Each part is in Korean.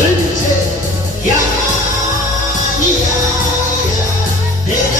은채 야야야 내가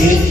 Yeah.